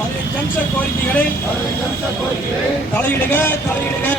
பதினெட்டு கோரிக்கைகளை தலையிடுக தலையிடுக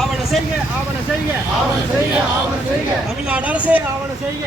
ஆவண செய்க ஆவண செய்க தமிழ்நாடு அரசே ஆவண செய்க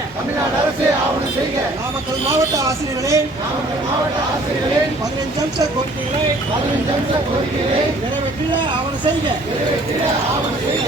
நாமக்கல் மாவட்ட ஆசிரியர்களே பதினெட்டு ஜங்ஷன் கோரிக்கைகளை நிறைவேற்றிட ஆவண செய்க நிறைவேற்றிட ஆவண செய்க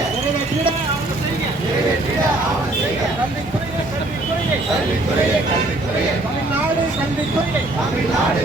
கல்வித்துறையை கல்வித்துறையை தமிழ்நாடு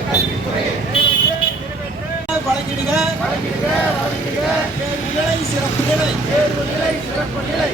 கல்வித்துறையை வழங்கிடுக. தேர்வுநிலை சிறப்பு நிலை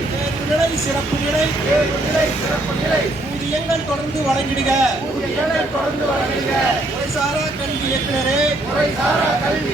சிறப்பு நிலை ஊதியங்கள் தொடர்ந்து வழங்கிடுக முறைசாரா கல்வி இயக்குனரே முறைசாரா கல்வி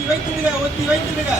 ஒத்தி வைத்திடுக ஒத்தி வைத்திடுக.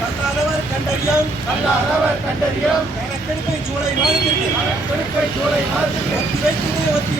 கல்லாதவர் கண்டறியும். கணக்கெடுப்பை ஜூலை மாதத்திற்கு ஒத்தி வைத்திடு ஒத்தி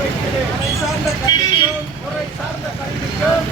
வைத்திடு. முறை சார்ந்த கல்விக்கும்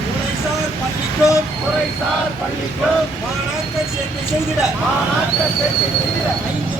முறைசார் பள்ளிக்கும். மாணாக்கர் சேர்க்கை செய்திட. ஐந்து வயது குழந்தையை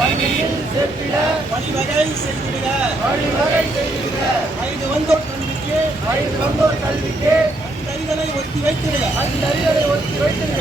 சேர்த்திட வழிவகை செய்திடுக ஐந்து வந்தோர் கல்விக்கு. அந்தரிதலை ஒத்தி வைத்திடுக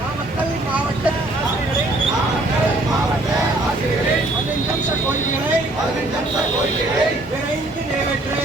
நாமக்கல் மாவட்ட பதினைந்து அம்ச கோரிக்கைகளை விரைந்து நிறைவேற்று.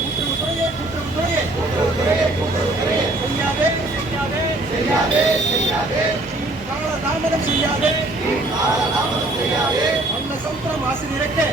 கூட்டுறவுத்துறையே கூட்டுறவுத்துறையே. செய்யாதே கால தாமதம் செய்யாதே. நல்ல சமுத்திரம் ஆசிரியருக்கு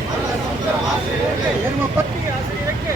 எருமப்பட்டி ஆசிரியருக்கு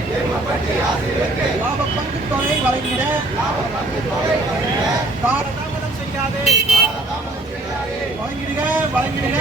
லாப பங்கு தொகை வழங்கிட. கால தாமதம் செய்யாதே. வழங்கிடுக வழங்கிடுக.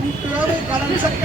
கூட்டுறவு கடன் சங்க.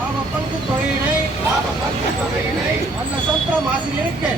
லாப பங்கு தொகையினை. நல்ல சமுத்திரம் ஆசிரியருக்கு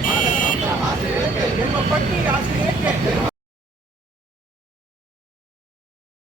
எருமப்பட்டி ஆசிரியர்